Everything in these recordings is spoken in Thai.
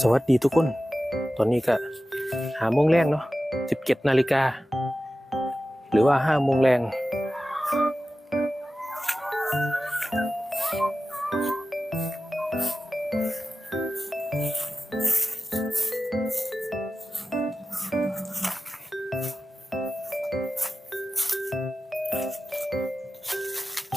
สวัสดีทุกคน ตอนนี้ก็หาโมงแรงเนาะ17นาฬิกา หรือว่า5โมงแรง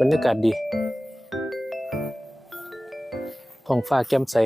บรรยากาศดีท้องฟ้าแจ่มใส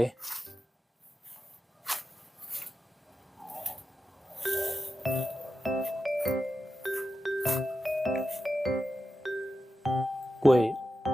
กล้วย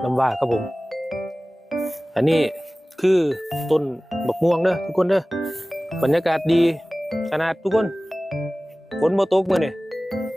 น้ำว้าครับผม อันนี้คือต้นบักม่วงเด้อทุกคนเด้อบรรยากาศดีขนาดทุกคนฝนบ่ตกมื้อนี่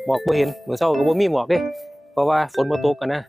หมอกบ่เห็นมื้อเช้าก็บ่มีหมอกเด้ เพราะว่าฝนมาตกกันนะ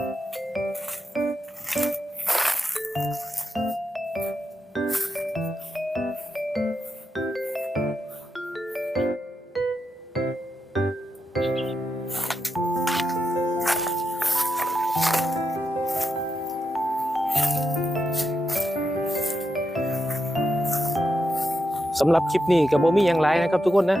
สำหรับคลิปนี้กับโบมี่ยังไรนะครับ ทุกคนนะ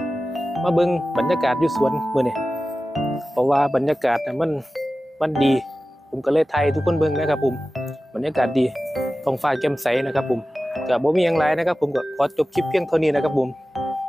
มาเบิ้งบรรยากาศอยู่สวนเมื่อนี้เพราะว่าบรรยากาศนะมันมันดี ผมก็เลยไทยทุกคนเบิ้งนะครับผมบรรยากาศดีท้องฟ้าแจ่มใสนะครับผมกับโบมี่ยังไรนะครับ ผมก็ขอจบคลิปเพียงเท่านี้นะครับผม